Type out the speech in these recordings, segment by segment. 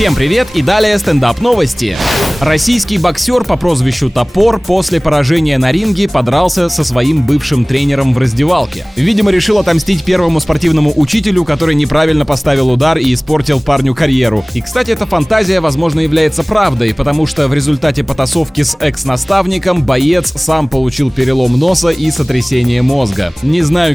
Всем привет и далее стендап новости. Российский боксер по прозвищу Топор после поражения на ринге подрался со своим бывшим тренером в раздевалке. Видимо, решил отомстить первому спортивному учителю, который неправильно поставил удар и испортил парню карьеру. И, кстати, эта фантазия, возможно, является правдой, потому что в результате потасовки с экс-наставником боец сам получил перелом носа и сотрясение мозга. Не знаю,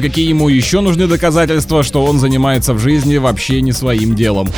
какие ему еще нужны доказательства, что он занимается в жизни вообще не своим делом.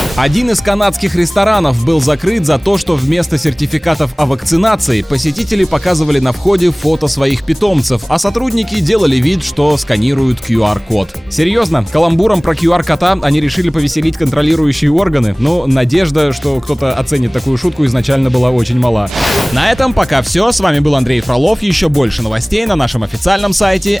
Один из канадских ресторанов был закрыт за то, что вместо сертификатов о вакцинации посетители показывали на входе фото своих питомцев, а сотрудники делали вид, что сканируют QR-код. Серьезно, каламбуром про QR-кота они решили повеселить контролирующие органы, но надежда, что кто-то оценит такую шутку изначально была очень мала. На этом пока все. С вами был Андрей Фролов. Еще больше новостей на нашем официальном сайте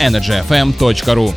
energyfm.ru.